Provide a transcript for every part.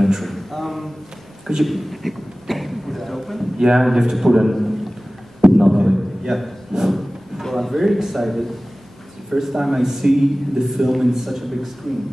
documentary? Um, Could you? is it open? Yeah, you have to put a knob on it. Yeah. Well, I'm very excited. It's the first time I see the film in such a big screen,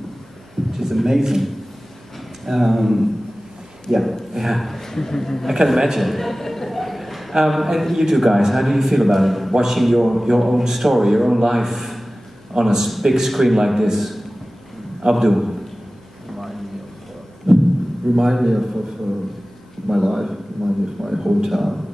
which is amazing. Um, yeah. Yeah, I can imagine. Um, and you two guys, how do you feel about it? Watching your, your own story, your own life on a big screen like this? Abdu remind me of, of uh, my life, remind me of my hometown.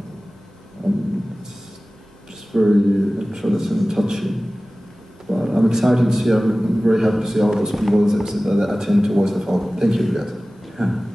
Um, it's just very interesting and touching. But I'm excited to see, I'm very happy to see all those people that, attend to Voice of Hope. Thank you, guys. that.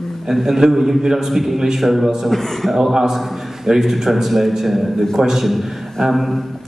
Mm. And, and Louie, you, you, don't speak English very well, so I'll ask Arif to translate uh, the question. Um,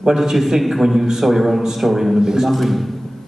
what did you think when you saw your own story on the big screen?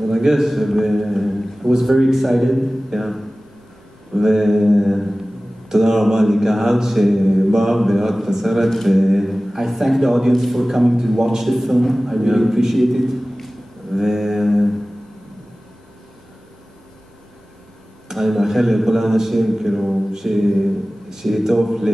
מרגש, ו... I was very excited. כן. ותודה רבה לקהל שבא לראות את הסרט, ו... I thank the audience for coming to watch the film. I really Yeah. appreciate it. ו... אני מאחל לכל האנשים, כאילו, ש... שיהיה טוב, ל...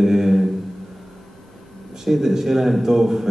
שיהיה, שיהיה להם טוב,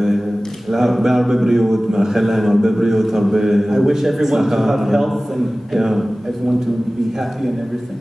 לה- הרבה הרבה בריאות, מאחל להם הרבה בריאות, הרבה I wish everyone to הצלחה. have health and, and Yeah. everyone to be happy and everything.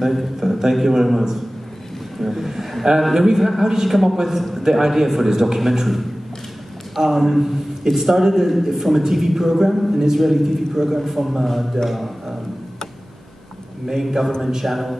Thank, thank you very much. Uh, Arif, how, how did you come up with the idea for this documentary? Um, it started uh, from a TV program, an Israeli TV program from uh, the um, main government channel,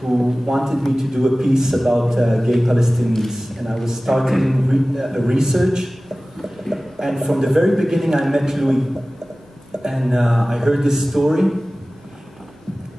who wanted me to do a piece about uh, gay Palestinians. And I was starting re- uh, research. And from the very beginning, I met Louie. And uh, I heard this story.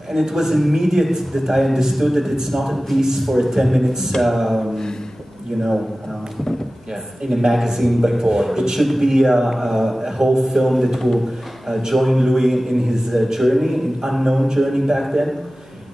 And it was immediate that I understood that it's not a piece for a 10 minutes, um, you know, um, Yeah. in a magazine, but it should be a, a, a whole film that will uh, join Louie in his uh, journey, an unknown journey back then.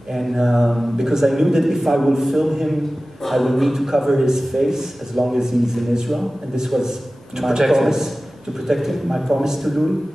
And um, because I knew that if I will film him, I will need to cover his face as long as he's in Israel. And this was To my protect him. promise to protect him, my promise to Louie.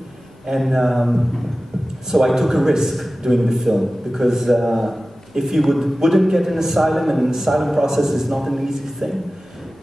And um, so I took a risk doing the film because uh, if he would, wouldn't get an asylum, and an asylum process is not an easy thing,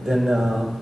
then uh,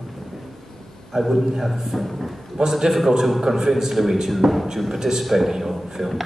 I wouldn't have a film. Was it difficult to convince Louie to, to participate in your film?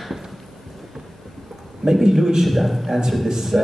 Maybe Louis should have answered this. Uh,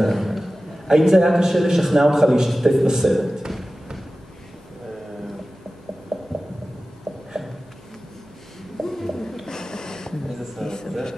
האם זה היה קשה לשכנע אותך להשתתף בסרט?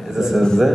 איזה סרט זה?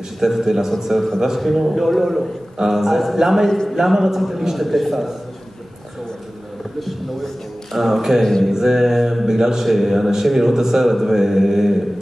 לשתף אותי לעשות סרט חדש כאילו? לא, לא, לא. אה, למה רצית להשתתף אז? אה, אוקיי. זה בגלל שאנשים יראו את הסרט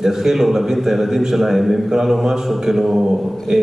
ויתחילו להבין את הילדים שלהם, אם קרה לו משהו, כאילו, אה,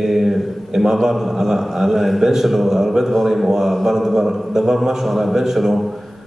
אם עבר על, הבן שלו הרבה דברים, או עבר דבר, דבר משהו על הבן שלו,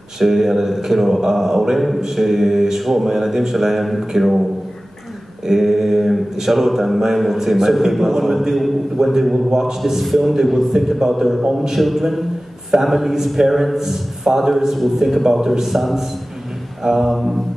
שכאילו, ההורים שישבו עם הילדים שלהם, כאילו, אה, ישאלו אותם מה הם רוצים, מה הם So יכולים people, לעשות. when they, when they will watch this film, they will think about their own children, families, parents, fathers will think about their sons. Um,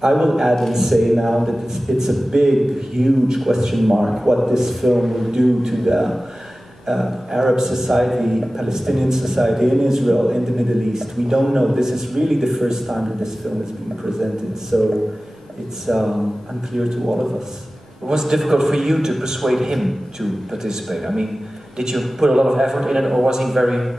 I will add and say now that it's, it's a big, huge question mark what this film will do to the uh, Arab society, Palestinian society in Israel, in the Middle East. We don't know. This is really the first time that this film is being presented, so it's um, unclear to all of us. It was difficult for you to persuade him to participate? I mean, did you put a lot of effort in it, or was he very?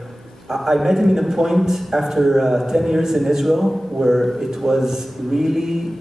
I met him in a point after uh, 10 years in Israel where it was really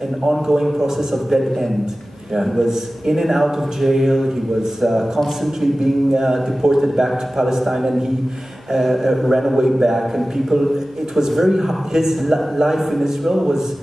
an ongoing process of dead end. He was in and out of jail, he was uh, constantly being uh, deported back to Palestine, and he uh, uh, ran away back. And people, it was very. His life in Israel was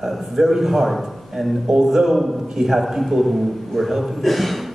uh, very hard. And although he had people who were helping him,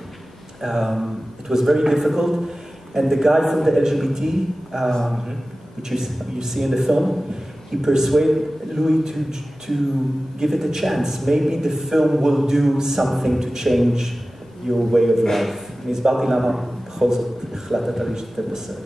um, it was very difficult. And the guy from the LGBT, um, mm-hmm. which you, you see in the film. He persuaded Louie to, to give it a chance. Maybe the film will do something to change your way of life. והסברתי למה בכל זאת החלטת להשתתף בסרט.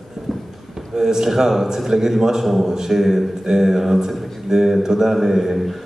סליחה, רציתי להגיד משהו, שרציתי להגיד תודה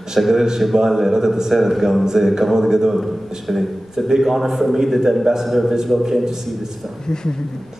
לשגריר שבא לראות את הסרט, גם זה כבוד גדול בשבילי. It's a big honor for me that the ambassador of Israel came to see this film.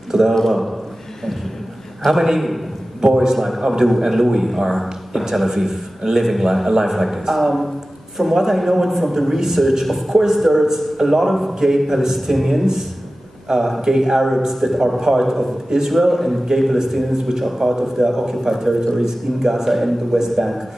תודה רבה. Thank you. How many boys like Abdu and Louie are in Tel Aviv living li- a life like this? Um, from what I know and from the research, of course, there's a lot of gay Palestinians, uh, gay Arabs that are part of Israel, and gay Palestinians which are part of the occupied territories in Gaza and the West Bank.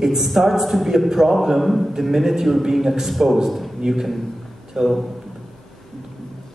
It starts to be a problem the minute you're being exposed. You can tell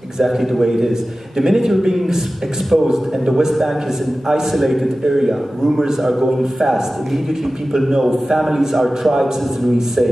exactly the way it is. The minute you're being exposed and the West Bank is an isolated area, rumors are going fast. Immediately people know. Families are tribes, as Louie say.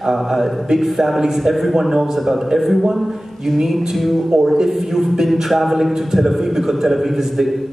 Uh, uh, big families, everyone knows about everyone. You need to, or if you've been traveling to Tel Aviv, because Tel Aviv is the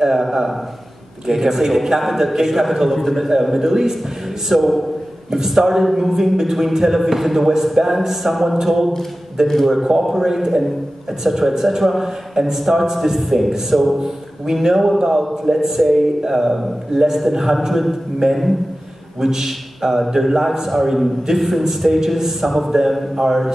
uh, uh, Gay can say the capital. capital, gay capital of the uh, Middle East. So you've started moving between Tel Aviv and the West Bank. Someone told that you were cooperate and etc. etc. and starts this thing. So we know about let's say um, less than hundred men, which uh, their lives are in different stages. Some of them are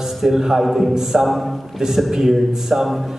still hiding. Some disappeared. Some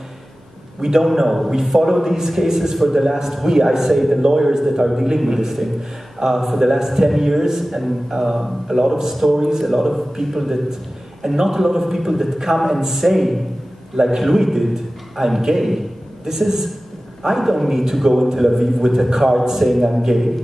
we don't know. We follow these cases for the last, we, I say the lawyers that are dealing with this thing, uh, for the last 10 years, and um, a lot of stories, a lot of people that, and not a lot of people that come and say, like Louie did, I'm gay. This is, I don't need to go in Tel Aviv with a card saying I'm gay.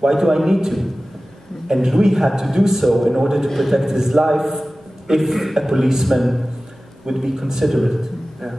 Why do I need to? And Louie had to do so in order to protect his life if a policeman would be considerate. Yeah.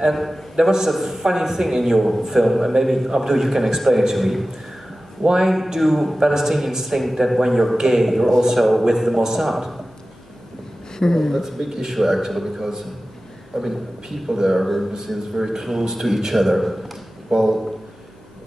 And there was a funny thing in your film, and maybe Abdu, you can explain it to me. Why do Palestinians think that when you're gay, you're also with the Mossad? Well, that's a big issue actually because, I mean, people there are seems very close to each other. Well,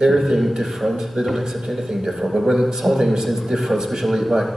everything different, they don't accept anything different. But when something seems different, especially like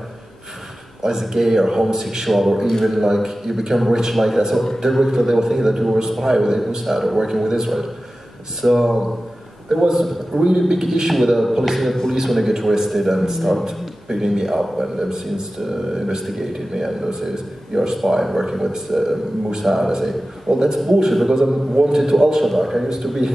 as a gay or homosexual or even like you become rich like that, so directly they will think that you were a spy with Mossad or working with Israel. So it was a really big issue with the Palestinian police when I get arrested and start picking me up and they've since uh, investigated me and they say you're a spy and working with uh, Mossad. I say, well that's bullshit because I'm wanted to Al-Shabaab. I used to be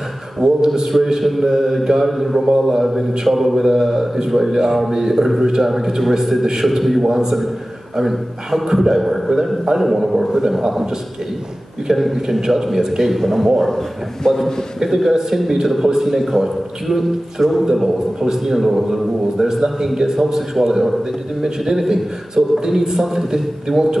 war demonstration uh, guy in Ramallah. I've been in trouble with the Israeli army. Every time I get arrested, they shoot me once. I mean, I mean, how could I work with them? I don't want to work with them. I'm just gay. You can you can judge me as gay when I'm more. But if they're gonna send me to the Palestinian court, you throw the laws, the Palestinian laws, the rules. There's nothing against homosexuality, or they didn't mention anything. So they need something. They, they want to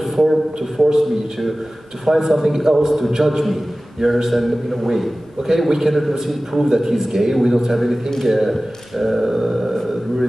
form to force me to to find something else to judge me. You understand? In a way, okay, we cannot prove that he's gay. We don't have anything uh, uh,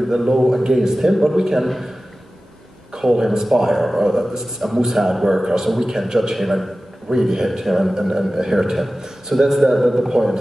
the law against him, but we can call him a spy or, or a, a Mossad worker, so we can judge him and really hit him and, and, and hurt him. So that's the, the, the point.